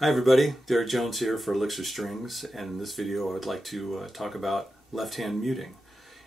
Hi everybody, Derek Jones here for Elixir Strings and in this video I would like to uh, talk about left hand muting.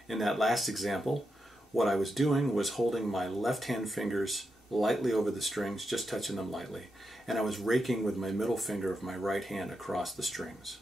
In that last example what I was doing was holding my left hand fingers lightly over the strings, just touching them lightly, and I was raking with my middle finger of my right hand across the strings.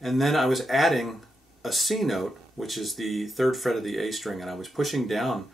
And then I was adding a C note, which is the third fret of the A string, and I was pushing down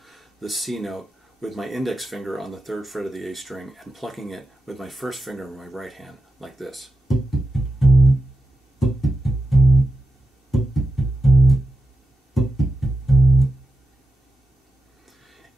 the C note with my index finger on the third fret of the A string and plucking it with my first finger of my right hand, like this.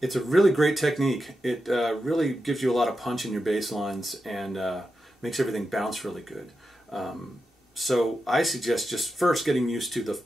It's a really great technique. It uh, really gives you a lot of punch in your bass lines and uh, makes everything bounce really good. Um, so I suggest just first getting used to the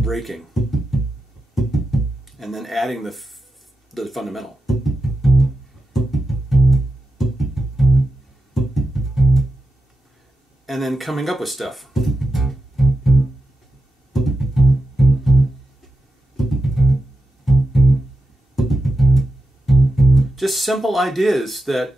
raking and then adding the, the fundamental. And then coming up with stuff. Just simple ideas that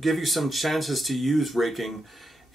give you some chances to use raking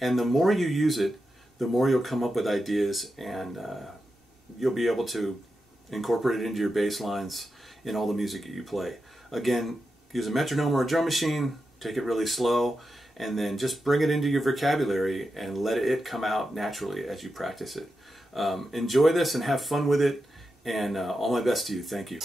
and the more you use it, the more you'll come up with ideas and uh, you'll be able to incorporate it into your bass lines in all the music that you play. Again, use a metronome or a drum machine, take it really slow, and then just bring it into your vocabulary and let it come out naturally as you practice it. Um, enjoy this and have fun with it, and uh, all my best to you. Thank you.